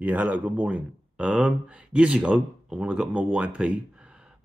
Yeah, hello, good morning. Um, years ago, when I got my YP,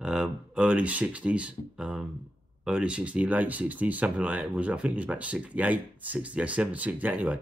um, early 60s, um, early 60s, late 60s, something like that, it was, I think it was about 68, 67, 68, anyway.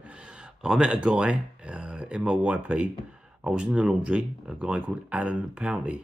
I met a guy uh, in my YP. I was in the laundry, a guy called Alan Pountney.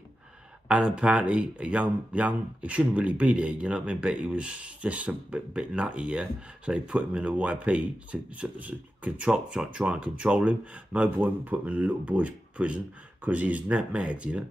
And apparently, a young, young, he shouldn't really be there, you know what I mean? But he was just a bit, bit nutty, yeah. So they put him in a YP to, to, to control, try, try, and control him. No point put him in a little boy's prison because he's that mad, you know.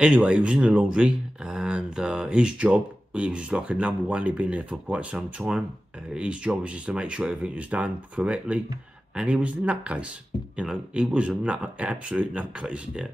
Anyway, he was in the laundry, and uh, his job, he was like a number one. He'd been there for quite some time. Uh, his job was just to make sure everything was done correctly, and he was a nutcase. You know, he was a nut, absolute nutcase, yeah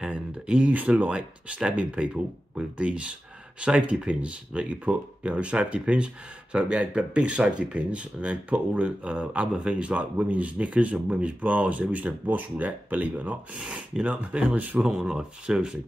and he used to like stabbing people with these safety pins that you put, you know, safety pins. So we had big safety pins, and they put all the uh, other things like women's knickers and women's bras. They used to wash all that, believe it or not. You know, man, it's wrong in life, seriously.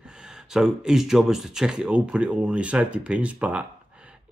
So his job was to check it all, put it all on his safety pins, but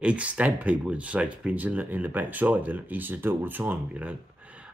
he'd stab people with safety pins in the in the backside, and he used to do it all the time, you know.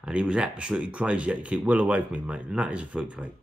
And he was absolutely crazy. He had to keep well away from him, mate. And that is a fruit cake.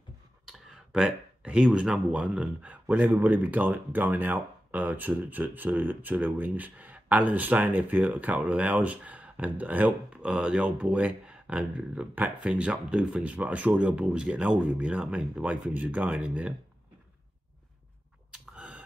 But he was number one, and when everybody was going going out uh, to, to to to the wings, Alan staying there for a couple of hours and help uh, the old boy and pack things up and do things. But I'm sure the old boy was getting hold of him. You know what I mean? The way things were going in there.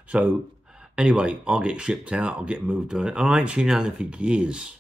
So anyway, I'll get shipped out. I'll get moved on. And I ain't seen Alan for years.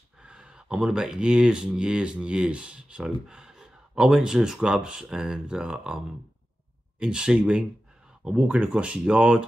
I'm on about years and years and years. So I went to the scrubs and uh, um, in C Wing. I'm walking across the yard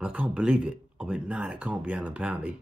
and I can't believe it. I went, nah, that can't be Alan Pountney.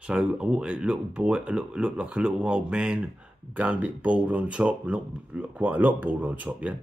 So I walked a little boy, I looked, looked like a little old man, got a bit bald on top, not quite a lot bald on top, yeah.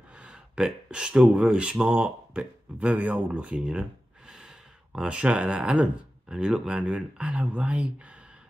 But still very smart, but very old looking, you know. And I shouted at Alan, and he looked around and went, hello, Ray.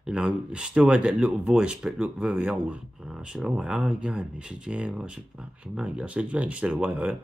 You know, he still had that little voice, but looked very old. And I said, oh, how are you going? He said, yeah. I said, fucking mate. I said, you ain't still away, are you?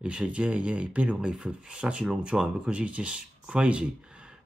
He said, yeah, yeah, he's been away for such a long time because he's just crazy.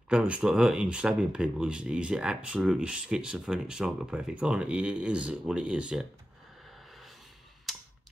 Don't stop hurting, stabbing people. He's, he's absolutely schizophrenic psychopath. He can't, he what it is, yeah.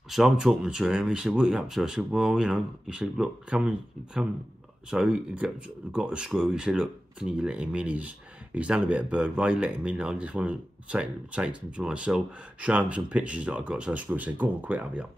So I'm talking to him. He said, what are you up to? I said, well, you know, he said, look, come and come. So he got, got a screw. He said, look, can you let him in? He's he's done a bit of bird Ray, let him in. I just want to take, take him to myself, show him some pictures that I got. So I screw said, go on, quick, I'll be up.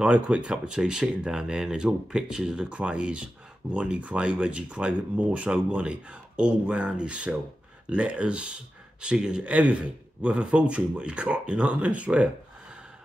So I had a quick cup of tea sitting down there, and there's all pictures of the Krays, Ronnie Kray, Reggie Kray, but more so Ronnie, all round his cell. Letters, signatures, everything. Worth a fortune what he's got, you know what I mean? I swear.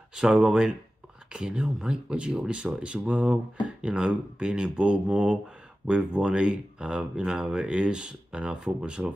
So I went, fucking hell, mate, where'd you all this sort? He said, well, you know, being in Broadmoor with Ronnie, uh, you know it is. And I thought myself,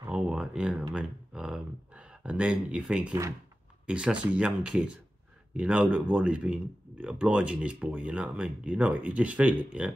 right, yeah, I mean, um, and then you're thinking, he's such a young kid. You know that Ronnie's been obliging this boy, you know what I mean? You know it, you just feel it, yeah?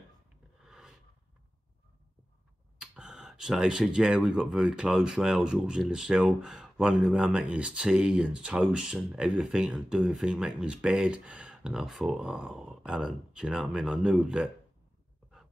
So he said, yeah, we got very close. Rails always in the cell, running around making his tea and toast and everything and doing things, making his bed. And I thought, oh, Alan, do you know what I mean? I knew that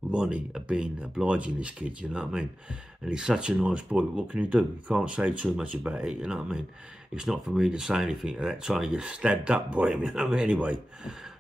Ronnie had been obliging this kid, you know what I mean? And he's such a nice boy, what can you do? You can't say too much about it, you know what I mean? It's not for me to say anything at that time. You're stabbed up by him, you know? Anyway,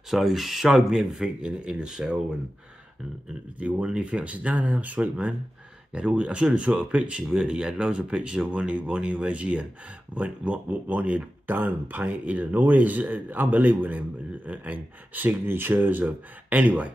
so he showed me everything in, in the cell and, and, and do you want anything? I said, no, no, sweet man. He had all, I should have took a picture really. He had loads of pictures of Ronnie, Ronnie Reggie and what, what, what Ronnie had done painted and all his uh, unbelievable and, and, and signatures of anyway.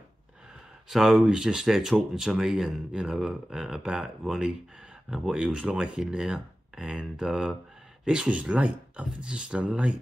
So he's just there talking to me and you know uh, about Ronnie and what he was like in there. And uh, this was late. This is the late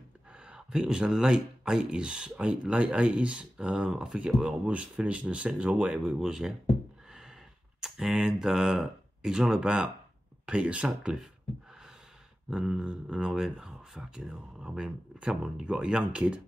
I think it was the late eighties, late eighties. Um, I forget what I was finishing the sentence or whatever it was. Yeah, and uh, he's on about Peter Sutcliffe, and and I went, oh fucking hell! I mean, come on, you've got a young kid.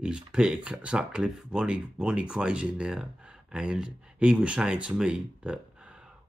He's Peter Sutcliffe, Ronnie Ronnie Crazy in there, and he was saying to me that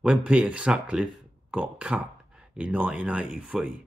when Peter Sutcliffe got cut in 1983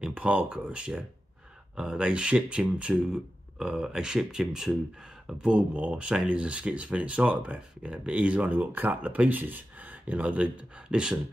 in Parkhurst, yeah uh, they shipped him to uh, they shipped him to uh, Broadmoor saying he's a schizophrenic psychopath. Yeah, but he's the one who got cut to pieces. You know, they, listen,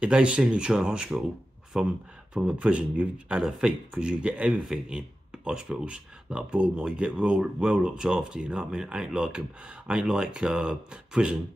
if they send you to a hospital from from a prison, you've had a feet because you get everything in hospitals like Broadmoor, you get well, well looked after. You know, what I mean, ain't like a, ain't like uh, prison.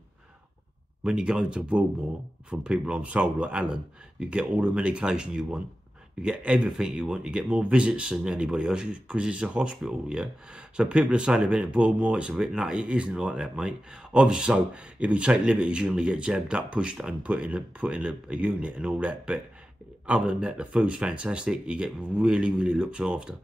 When you go into Broadmoor from people I'm told like Alan, you get all the medication you want you get everything you want. You get more visits than anybody else because it's a hospital, yeah? So people are saying they've been at Broadmoor, it's a bit nutty. It isn't like that, mate. Obviously, so if you take liberties, you're going to get jabbed up, pushed and put in, a, put in a, a unit and all that. But other than that, the food's fantastic. You get really, really looked after.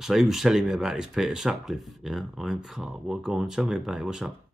So he was telling me about this Peter Sutcliffe, yeah? I went, oh, well, go on, tell me about it. What's up?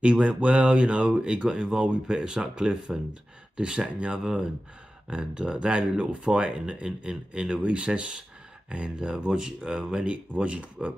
He went, well, you know, he got involved with Peter Sutcliffe and this, that, and the other, and and uh, they had a little fight in in in, in the recess, and uh, Roger uh, Rennie, Roger uh,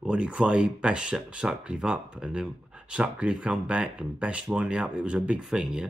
Ronnie Kray bashed Sutcliffe up, and then Sutcliffe come back and bashed Ronnie up. It was a big thing, yeah.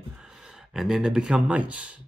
And then they become mates.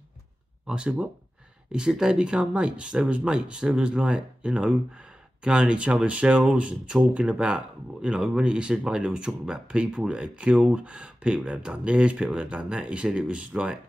I said, what? He said they become mates. There was mates. There was like, you know, going each other's cells and talking about, you know, when he said, mate, they was talking about people that had killed, people that have done this, people that have done that. He said it was like,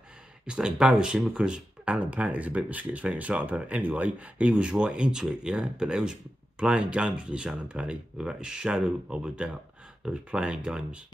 it's not embarrassing because Alan Pat is a bit of a schizophrenic psychopath. Anyway, he was right into it, yeah. But they was playing games with this Alan Paddy without a shadow of a doubt. They was playing games.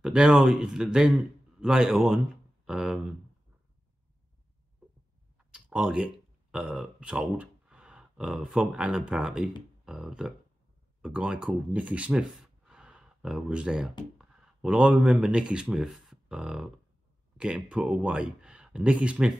But then, I, then later on, um, I get uh, told uh, from Alan apparently uh, that a guy called Nicky Smith uh, was there. Well, I remember Nicky Smith uh, getting put away, and Nicky Smith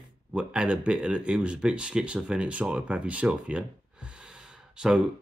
had a bit. Of, he was a bit schizophrenic sort of psychopath himself, yeah. So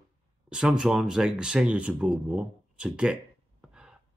sometimes they can send you to Broadmoor to get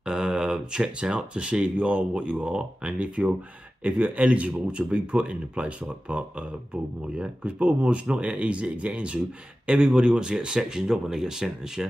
uh, checked out to see if you are what you are, and if you're if you're eligible to be put in a place like uh, Broadmoor, yeah? Because Broadmoor's not easy to get into. Everybody wants to get sectioned up when they get sentenced, yeah?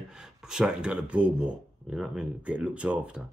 So they can go to Baltimore, you know what I mean? Get looked after.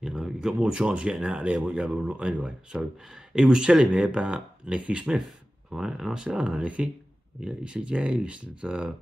You know, you've got more chance of getting out of there what you have anyway. So he was telling me about Nicky Smith, right? And I said, oh, no, Nicky. Yeah, he said, yeah, he said, uh,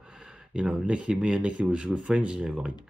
you know, Nicky, me and Nicky was good friends and everything.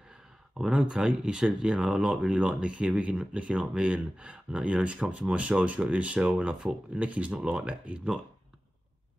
I went, okay. He said, you know, I like really like Nicky. Can Nicky like me, and, and you know, just come to my cell. He's got his cell, and I thought Nicky's not like that. He's not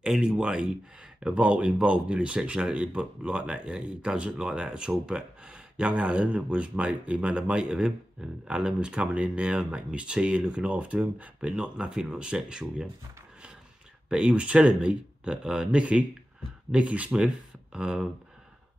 any way involved involved in his sexuality, but like that. Yeah, he doesn't like that at all. But young Alan was made. He made a mate of him, and Alan was coming in there and making his tea and looking after him, but not nothing not sexual. Yeah. But he was telling me that uh, Nicky, Nicky Smith, uh,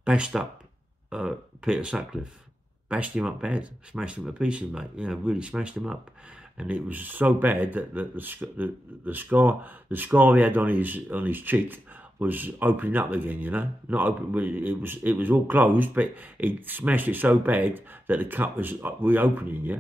bashed up uh, Peter Sutcliffe bashed him up bad, smashed him to pieces, mate. You know, really smashed him up. And it was so bad that the, the, the, scar the scar he had on his on his cheek was opening up again. You know, not open. It was it was all closed, but he smashed it so bad that the cut was reopening. Yeah,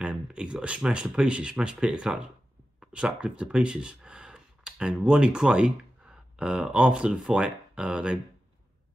and he got smashed to pieces. Smashed Peter Cut Sutcliffe to pieces. And Ronnie Kray, uh, after the fight, uh, they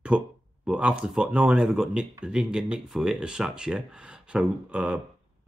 put well, after the fight, no one ever got nicked, they didn't get nicked for it as such, yeah. So uh,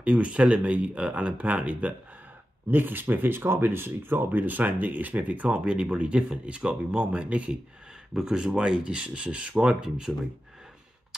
he was telling me, uh, Alan apparently, that Nicky Smith, it's got to be the, it's got to be the same Nicky Smith. It can't be anybody different. It's got to be my mate Nicky, because the way he described him to me,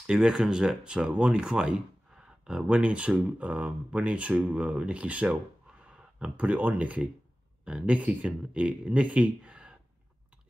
he reckons that uh, Ronnie Kray uh, went into um, went into uh, Nicky's cell and put it on Nicky, and Nicky can he, Nicky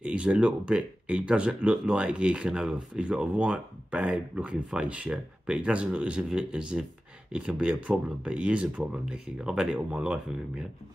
he's a little bit, he doesn't look like he can have a, he's got a white, bad looking face, yeah, but he doesn't look as if, as if he can be a problem, but he is a problem, Nicky. I've had it all my life with him, yeah.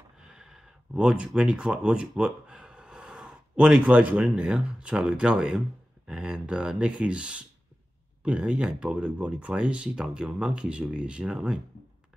Roger, when he, Roger, what, when he got in there, so we go at him, and uh, Nicky's, you know, he ain't bothered who Ronnie Kray is. He don't give a monkey's who he is, you know what I mean?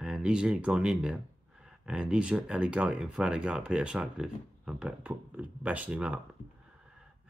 And he's gone in there, and he's had a go at him, had a go at Peter Sutcliffe, and put, bashing him up.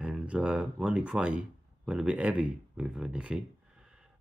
And uh, Ronnie Kray went a bit heavy with uh, Nicky,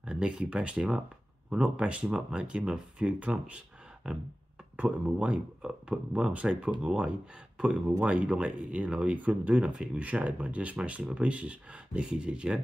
and Nicky bashed him up. Well, not bashed him up, mate, give him a few clumps and put him away. Uh, put, well, I say put him away, put him away like, you know, he couldn't do nothing. He was shattered, mate, just smashed him to pieces. Nicky did, yeah?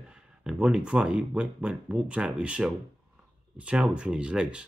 And Ronnie Kray went, went, walked out of his cell, his tail between his legs,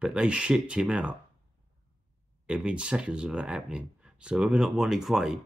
but they shipped him out. It'd been seconds of that happening. So whether or not Ronnie Kray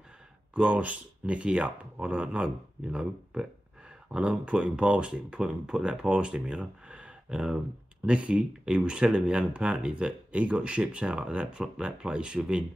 grass Nicky up. I don't know, you know, but I don't put him past him, put him, put that past him, you know. Um, Nicky, he was telling me, and apparently, that he got shipped out of that that place within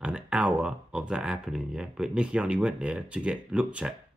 an hour of that happening, yeah. But Nicky only went there to get looked at.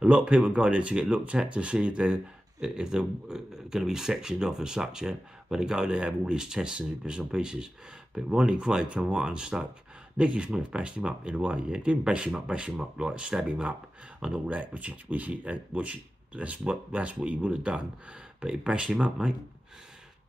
A lot of people go there to get looked at to see if they're if they're going to be sectioned off as such, yeah. But they go there have all these tests and bits and pieces. But Ronnie Craig come right unstuck. Nicky Smith bashed him up in a way, yeah. Didn't bash him up, bash him up like stab him up and all that, which is, which uh, which that's what that's what he would have done. But he bashed him up, mate.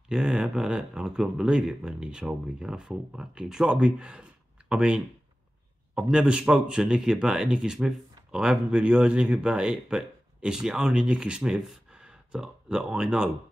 Yeah, how about that? I couldn't believe it when he told me. I thought, it's got to be. I mean, I've never spoke to Nicky about it, Nicky Smith. I haven't really heard anything about it, but it's the only Nicky Smith that that I know.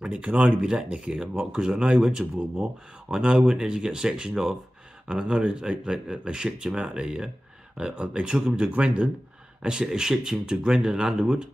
And it can only be that Nicky, because I know he went to Broadmoor. I know he went there to get sectioned off, and I know they, they, they shipped him out there, yeah. Uh, uh, they took him to Grendon. That's it, they shipped him to Grendon and Underwood.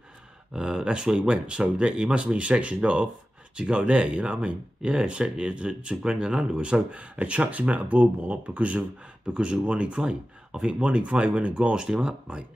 Uh, that's where he went. So that, he must have been sectioned off to go there, you know what I mean? Yeah, to, to Grendon Underwood. So they chucked him out of Broadmoor because of because of Ronnie Kray. I think Ronnie Kray went and grassed him up, mate.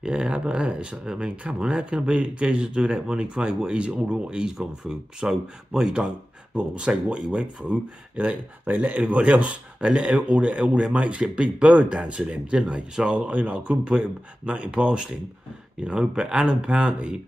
Yeah, how about that? It's, I mean, come on, how can a geezer do that Ronnie Kray, what he's, all what he's gone through? So, well, you don't, well, say what he went through. They, they let everybody else, they let all their, all their mates get big bird down to them, didn't they? So, you know, I couldn't put nothing past him, you know. But Alan Pountney,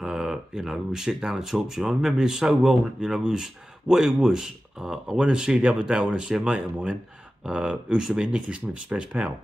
uh, you know, we sit down and talk to him. I remember this so well, you know, it was what it was. Uh, I went to see the other day, I went to see a mate of mine uh, who used to be Nicky Smith's best pal,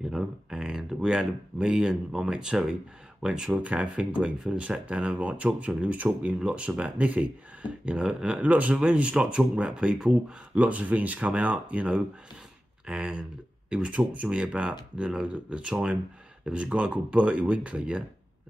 you know, and we had, me and my mate Terry went to a cafe in Greenford and sat down and I talked to him. He was talking lots about Nicky, you know, and lots of, when you start talking about people, lots of things come out, you know, and he was talking to me about, you know, the, the time, there was a guy called Bertie Winkler, yeah,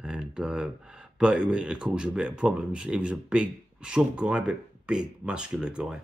and uh, Bertie Winkley caused a bit of problems. He was a big, short guy, but big, muscular guy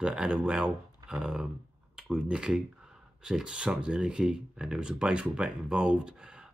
that had a row um, with Nicky, said something to Nicky, and there was a baseball bat involved.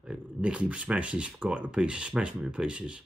Uh, Nicky smashed this guy to pieces, smashed me to pieces,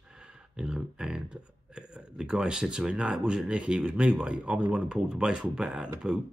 you know, and uh, the guy said to me, no, it wasn't Nicky, it was me, Ray. I'm the one who pulled the baseball bat out of the boot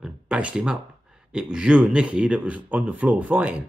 and bashed him up. It was you and Nicky that was on the floor fighting.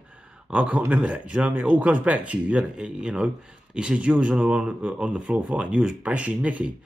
I can't remember that. Do you know what I mean? It all comes back to you, doesn't it? you know, he said you was on the, on, on the floor fighting. You was bashing Nicky.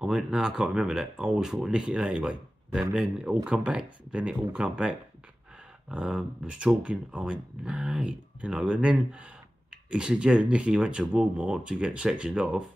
I went, no, I can't remember that. I always thought Nicky anyway. Then then it all come back. Then it all come back. Um, was talking. I went, no, you know. And then he said, yeah, Nicky went to Broadmoor to get sectioned off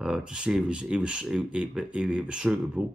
uh, to see if he was he was he, he, he was suitable.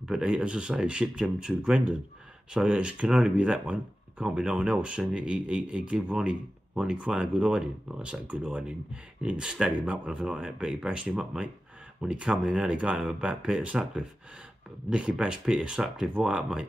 But he, as I say, he shipped him to Grendon. So it can only be that one. It can't be no one else. And he, he, he gave Ronnie Ronnie Kray a good idea. Well, I say good idea. He didn't stab him up or anything like that, but he bashed him up, mate. When he come in, had a game about Peter Sutcliffe. Nicky bashed Peter Sutcliffe right up, mate.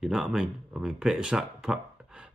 You know what I mean? I mean, Peter, Suck,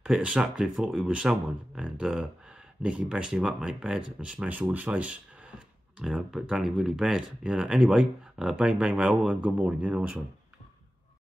Peter Sutcliffe thought he was someone, and uh, Nicky bashed him up, mate, bad, and smashed all his face. You know, but done him really bad. You know. Anyway, uh, bang bang roll, and good morning. You know.